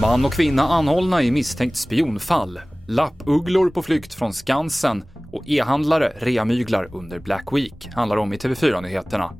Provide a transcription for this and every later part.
Man och kvinna anhållna i misstänkt spionfall. Lappugglor på flykt från Skansen och e-handlare reamyglar under Black Week, handlar om i TV4-nyheterna.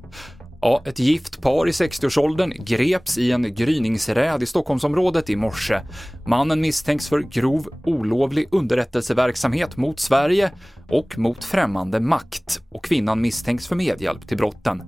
Ja, ett gift par i 60-årsåldern greps i en gryningsräd i Stockholmsområdet i morse. Mannen misstänks för grov olovlig underrättelseverksamhet mot Sverige och mot främmande makt och kvinnan misstänks för medhjälp till brotten.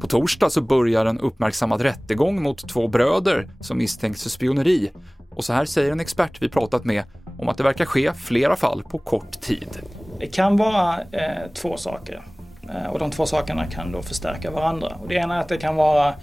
På torsdag så börjar en uppmärksammad rättegång mot två bröder som misstänks för spioneri. Och så här säger en expert vi pratat med om att det verkar ske flera fall på kort tid. Det kan vara eh, två saker. Eh, och de två sakerna kan då förstärka varandra. Och det ena är att det kan vara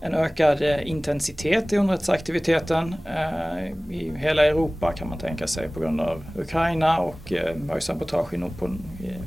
en ökad eh, intensitet i underrättelseaktiviteten eh, i hela Europa kan man tänka sig på grund av Ukraina och sabotage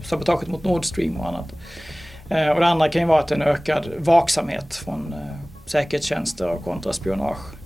sabotaget mot Nord Stream och annat. Och det andra kan ju vara att en ökad vaksamhet från säkerhetstjänster och kontraspionage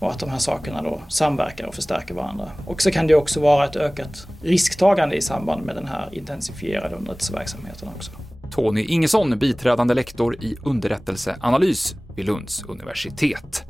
och att de här sakerna då samverkar och förstärker varandra. Och så kan det också vara ett ökat risktagande i samband med den här intensifierade underrättelseverksamheten också. Tony Ingesson, biträdande lektor i underrättelseanalys vid Lunds universitet.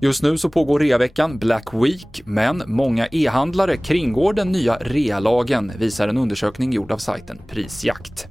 Just nu så pågår reaveckan Black Week, men många e-handlare kringgår den nya realagen, visar en undersökning gjord av sajten Prisjakt.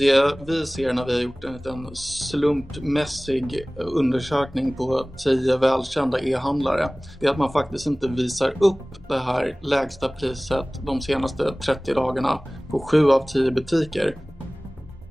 Det vi ser när vi har gjort en liten slumpmässig undersökning på 10 välkända e-handlare, det är att man faktiskt inte visar upp det här lägsta priset de senaste 30 dagarna på 7 av 10 butiker.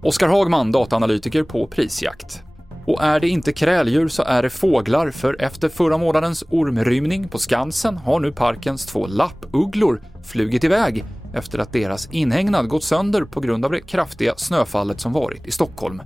Oskar Hagman, dataanalytiker på Prisjakt. Och är det inte kräldjur så är det fåglar, för efter förra månadens ormrymning på Skansen har nu parkens två lappugglor flugit iväg efter att deras inhägnad gått sönder på grund av det kraftiga snöfallet som varit i Stockholm.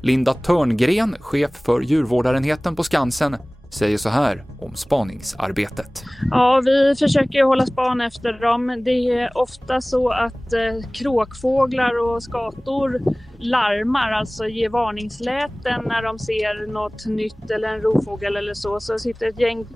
Linda Törngren, chef för djurvårdarenheten på Skansen, säger så här om spaningsarbetet. Ja, vi försöker hålla span efter dem. Det är ofta så att eh, kråkfåglar och skator larmar, alltså ger varningsläten när de ser något nytt eller en rovfågel eller så. Så sitter ett gäng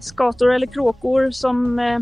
skator eller kråkor som eh,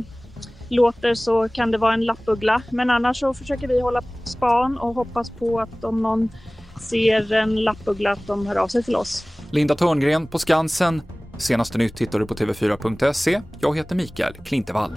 låter så kan det vara en lappuggla. Men annars så försöker vi hålla span och hoppas på att om någon ser en lappuggla att de hör av sig till oss. Linda Törngren på Skansen. Senaste nytt hittar du på tv4.se. Jag heter Mikael Klintevall.